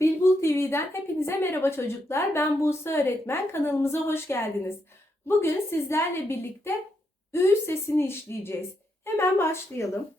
Bilbul TV'den hepinize merhaba çocuklar. Ben Buse öğretmen. Kanalımıza hoş geldiniz. Bugün sizlerle birlikte Ü sesini işleyeceğiz. Hemen başlayalım.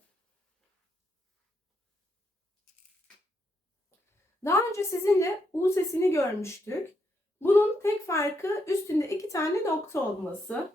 Daha önce sizinle U sesini görmüştük. Bunun tek farkı üstünde iki tane nokta olması.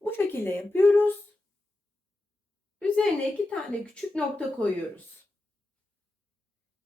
Bu şekilde yapıyoruz. Üzerine iki tane küçük nokta koyuyoruz.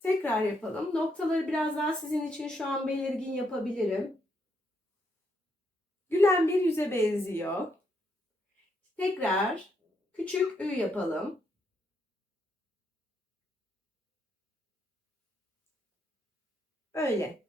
Tekrar yapalım. Noktaları biraz daha sizin için şu an belirgin yapabilirim. Gülen bir yüze benziyor. Tekrar küçük ü yapalım. Öyle.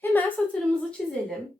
Hemen satırımızı çizelim.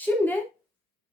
Şimdi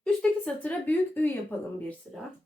üstteki satıra büyük ü yapalım bir sıra.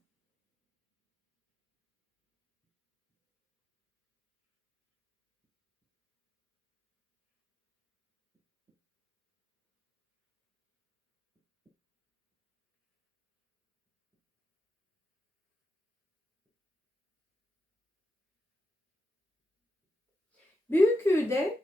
Büyük Ü'de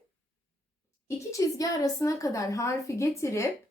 iki çizgi arasına kadar harfi getirip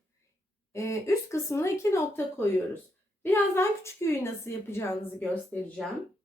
e, üst kısmına iki nokta koyuyoruz. Birazdan küçük Ü'yü nasıl yapacağınızı göstereceğim.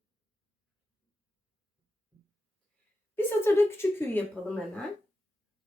Bir satırda küçük Ü yapalım hemen.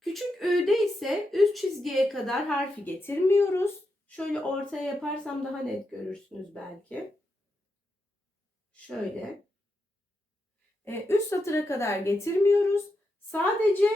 Küçük Ü'de ise üst çizgiye kadar harfi getirmiyoruz. Şöyle ortaya yaparsam daha net görürsünüz belki. Şöyle. E, üst satıra kadar getirmiyoruz. Sadece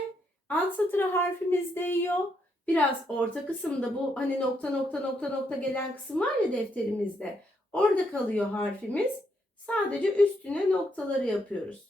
alt satıra harfimiz değiyor. Biraz orta kısımda bu hani nokta nokta nokta nokta gelen kısım var ya defterimizde. Orada kalıyor harfimiz. Sadece üstüne noktaları yapıyoruz.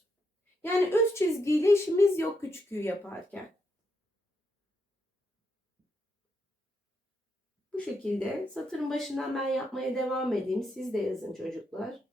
Yani üst çizgiyle işimiz yok küçük yaparken. Bu şekilde satırın başından ben yapmaya devam edeyim. Siz de yazın çocuklar.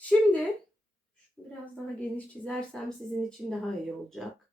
Şimdi biraz daha geniş çizersem sizin için daha iyi olacak.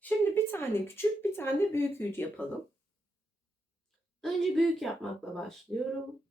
Şimdi bir tane küçük, bir tane büyük yüz yapalım. Önce büyük yapmakla başlıyorum.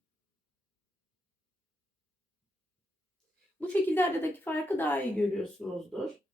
Bu şekilde aradaki farkı daha iyi görüyorsunuzdur.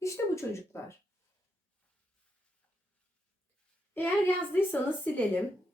İşte bu çocuklar. Eğer yazdıysanız silelim.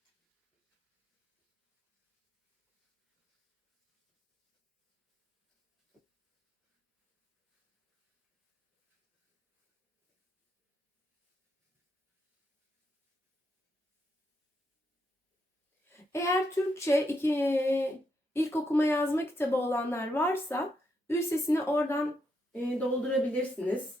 Eğer Türkçe iki, ilk okuma yazma kitabı olanlar varsa Ü sesini oradan e, doldurabilirsiniz.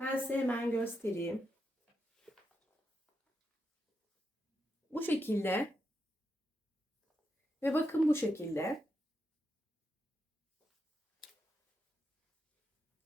Ben size hemen göstereyim. Bu şekilde. Ve bakın bu şekilde.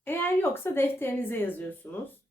Eğer yoksa defterinize yazıyorsunuz.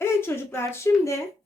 Evet çocuklar şimdi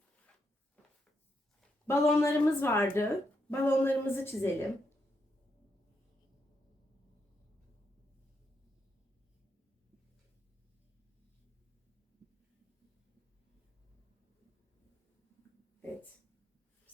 balonlarımız vardı. Balonlarımızı çizelim.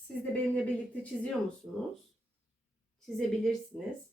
Siz de benimle birlikte çiziyor musunuz? Çizebilirsiniz.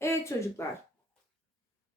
Evet çocuklar.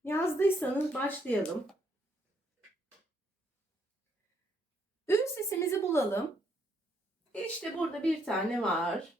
Yazdıysanız başlayalım. Ün sesimizi bulalım. İşte burada bir tane var.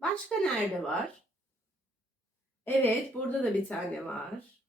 Başka nerede var? Evet, burada da bir tane var.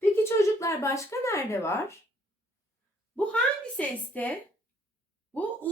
Peki çocuklar başka nerede var? Bu hangi seste?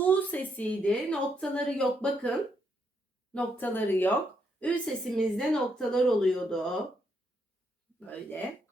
U sesiydi. Noktaları yok. Bakın. Noktaları yok. Ü sesimizde noktalar oluyordu. Böyle.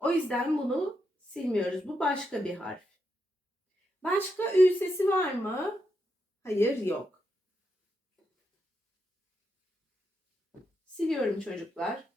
O yüzden bunu silmiyoruz. Bu başka bir harf. Başka Ü sesi var mı? Hayır yok. Siliyorum çocuklar.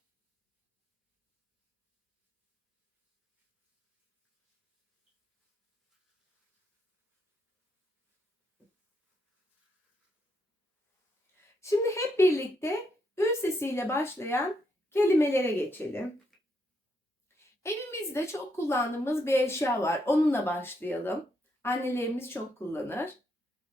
Şimdi birlikte ün sesiyle başlayan kelimelere geçelim. Evimizde çok kullandığımız bir eşya var. Onunla başlayalım. Annelerimiz çok kullanır.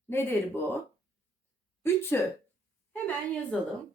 Nedir bu? Ütü. Hemen yazalım.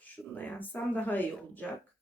Şununla yazsam daha iyi olacak.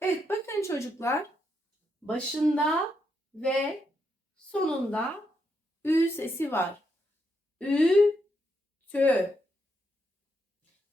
Evet bakın çocuklar. Başında ve sonunda ü sesi var. Ü, tü.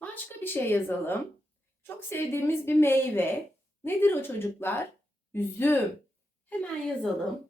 Başka bir şey yazalım. Çok sevdiğimiz bir meyve. Nedir o çocuklar? Üzüm. Hemen yazalım.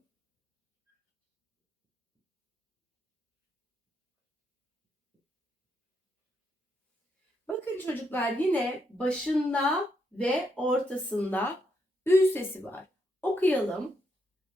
Bakın çocuklar yine başında ve ortasında ü sesi var. Okuyalım.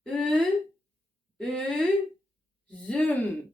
Ü, ü, züm.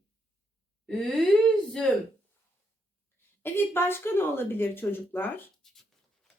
Üzüm. Evet başka ne olabilir çocuklar?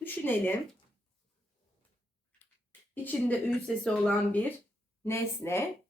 Düşünelim. İçinde ü sesi olan bir nesne.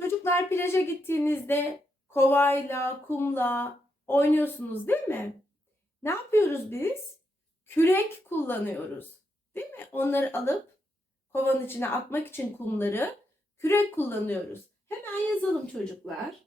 Çocuklar plaja gittiğinizde kovayla, kumla oynuyorsunuz değil mi? Ne yapıyoruz biz? Kürek kullanıyoruz. Değil mi? Onları alıp kovanın içine atmak için kumları kürek kullanıyoruz. Hemen yazalım çocuklar.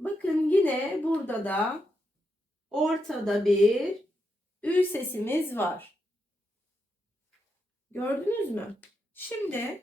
Bakın yine burada da ortada bir ü sesimiz var. Gördünüz mü? Şimdi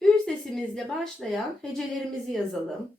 ü sesimizle başlayan hecelerimizi yazalım.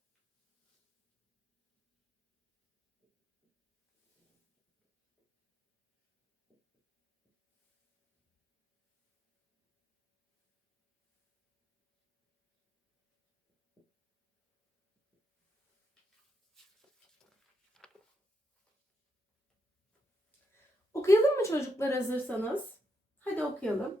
Okuyalım çocuklar hazırsanız? Hadi okuyalım.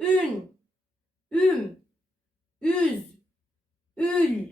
Ün, üm, üz, ül,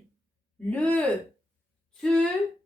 lü, tü,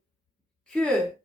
kü.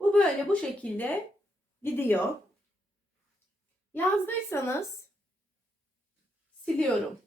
Bu böyle bu şekilde gidiyor. Yazdıysanız siliyorum.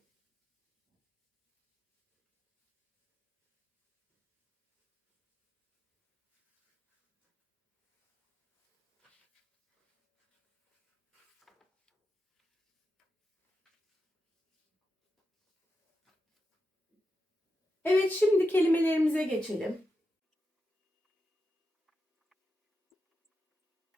Evet şimdi kelimelerimize geçelim.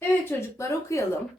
Evet çocuklar okuyalım.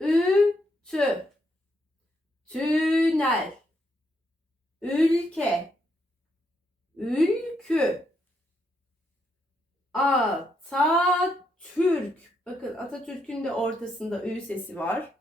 Ütü, tünel, ülke, ülkü, Atatürk, Bakın Atatürk'ün de ortasında ü sesi var.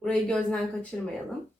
Burayı gözden kaçırmayalım.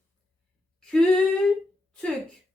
Kütük.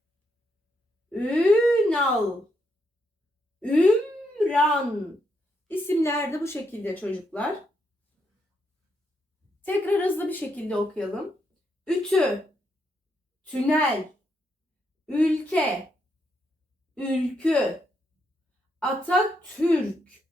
Ünal. Ümran. İsimler de bu şekilde çocuklar. Tekrar hızlı bir şekilde okuyalım. Ütü. Tünel. Ülke. Ülkü. Atatürk.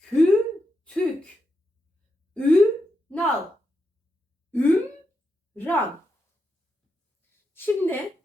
Kütük. Ünal. Ümran. Şimdi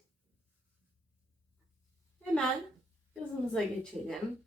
hemen yazımıza geçelim.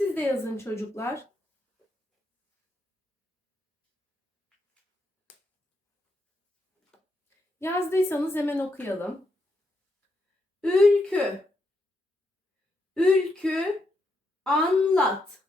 Siz de yazın çocuklar. Yazdıysanız hemen okuyalım. Ülkü. Ülkü anlat.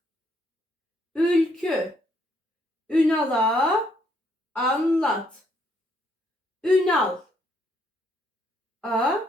Ülkü. Ünala anlat. Ünal. A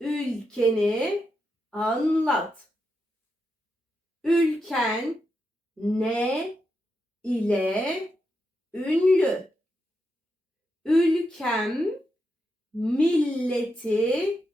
ülkeni anlat. Ülken ne ile ünlü? Ülkem milleti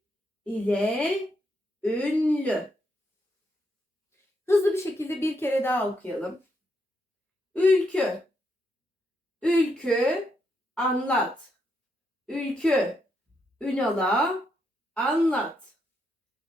ile ünlü. Hızlı bir şekilde bir kere daha okuyalım. Ülkü. Ülkü anlat. Ülkü. Ünala anlat.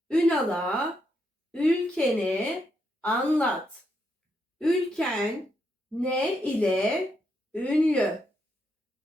Ünala ülkeni anlat. Ülken ne ile ünlü?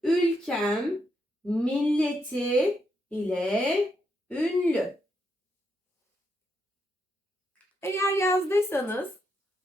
Ülkem milleti ile ünlü. Eğer yazdıysanız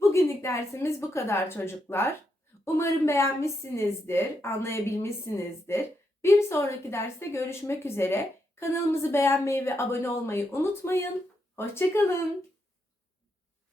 bugünlük dersimiz bu kadar çocuklar. Umarım beğenmişsinizdir, anlayabilmişsinizdir. Bir sonraki derste görüşmek üzere. Kanalımızı beğenmeyi ve abone olmayı unutmayın. Hoşçakalın.